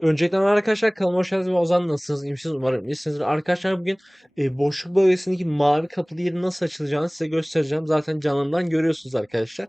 Öncelikle arkadaşlar kanalıma hoş geldiniz. Ozan nasılsınız? İyi misiniz? Umarım iyisinizdir. Arkadaşlar bugün e, boşluk bölgesindeki mavi kapılı yerin nasıl açılacağını size göstereceğim. Zaten canlıdan görüyorsunuz arkadaşlar.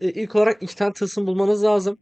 E, ilk olarak iki tane tılsım bulmanız lazım.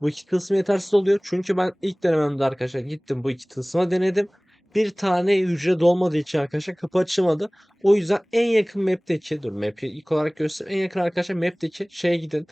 Bu iki tılsım yetersiz oluyor. Çünkü ben ilk denememde arkadaşlar gittim bu iki tılsıma denedim. Bir tane hücre dolmadığı için arkadaşlar kapı açılmadı. O yüzden en yakın map'teki dur map'i ilk olarak göstereyim. En yakın arkadaşlar map'teki şeye gidin.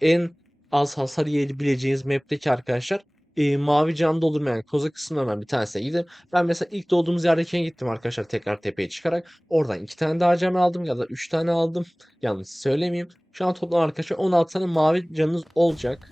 En az hasar yiyebileceğiniz map'teki arkadaşlar e, mavi cam doldurmayan koza kısımlarından bir tanesine gidip ben mesela ilk doğduğumuz yerdekine gittim arkadaşlar tekrar tepeye çıkarak oradan iki tane daha cam aldım ya da üç tane aldım yanlış söylemeyeyim. Şu an toplam arkadaşlar 16 tane mavi camınız olacak.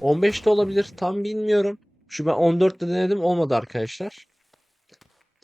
15 de olabilir tam bilmiyorum. Şu ben 14'te denedim olmadı arkadaşlar.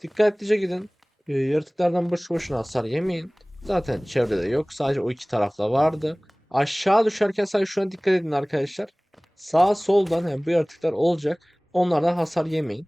Dikkatlice gidin. E, yaratıklardan boş boşuna hasar yemeyin. Zaten çevrede yok. Sadece o iki tarafta vardı. Aşağı düşerken sadece şuna dikkat edin arkadaşlar. Sağ soldan hem bu yaratıklar olacak. Onlardan hasar yemeyin.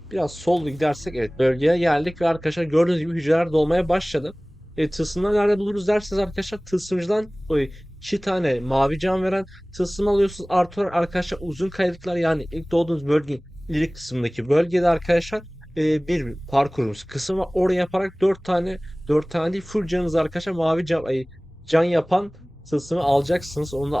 Biraz sol gidersek evet bölgeye geldik ve arkadaşlar gördüğünüz gibi hücreler dolmaya başladı. E, tılsımları nerede buluruz derseniz arkadaşlar tılsımcıdan o iki tane mavi can veren tılsım alıyorsunuz. Artı arkadaşlar uzun kayalıklar yani ilk doğduğunuz bölgenin ileri kısmındaki bölgede arkadaşlar e, bir parkurumuz kısım var. Oraya yaparak 4 tane 4 tane değil full canınız arkadaşlar mavi can, ay, can yapan tılsımı alacaksınız. Onunla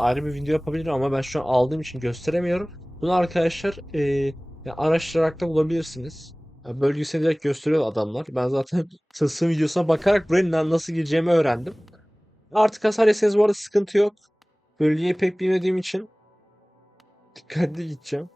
ayrı bir video yapabilirim ama ben şu an aldığım için gösteremiyorum. Bunu arkadaşlar e, ya araştırarak da bulabilirsiniz. Ya bölgesini direkt gösteriyor adamlar. Ben zaten tılsım videosuna bakarak buraya na- nasıl gireceğimi öğrendim. Artık hasar yeseniz bu arada sıkıntı yok. Bölgeyi pek bilmediğim için dikkatli gideceğim.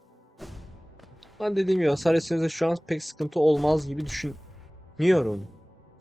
Ben dediğim gibi hasar yeseniz de şu an pek sıkıntı olmaz gibi düşünmüyorum.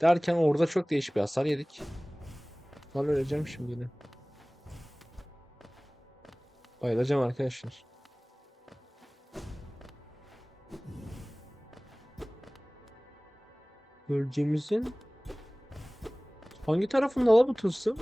Derken orada çok değişik bir hasar yedik. Lan öleceğim şimdi yine. Bayılacağım arkadaşlar. Bölgemizin hangi tarafında la bu tılsım?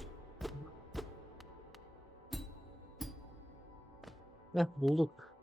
Heh bulduk.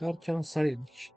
Derken hasar yedik.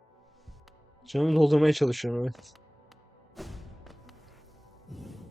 Canımı doldurmaya çalışıyorum evet.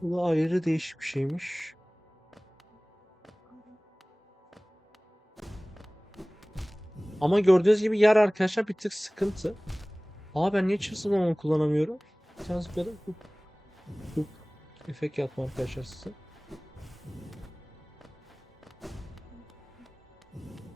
Bu da ayrı değişik bir şeymiş. Ama gördüğünüz gibi yer arkadaşlar bir tık sıkıntı. Aa ben niye çılsın onu kullanamıyorum? Bir tane zıpladım. Hup. Hup. Efekt yapma arkadaşlar size.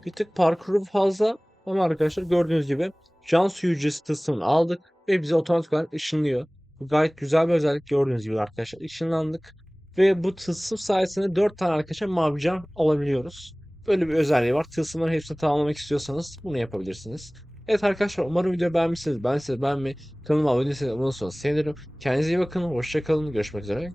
Bir tık parkuru fazla ama arkadaşlar gördüğünüz gibi can suyu tılsımını aldık ve bize otomatik olarak ışınlıyor. Bu gayet güzel bir özellik gördüğünüz gibi arkadaşlar. Işınlandık ve bu tılsım sayesinde 4 tane arkadaşlar mavi can alabiliyoruz. Böyle bir özelliği var. Tılsımların hepsini tamamlamak istiyorsanız bunu yapabilirsiniz. Evet arkadaşlar umarım videoyu beğenmişsiniz. Ben size beğenmeyi, kanalıma abone değilseniz abone olursanız sevinirim. Kendinize iyi bakın. Hoşçakalın. Görüşmek üzere.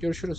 Görüşürüz.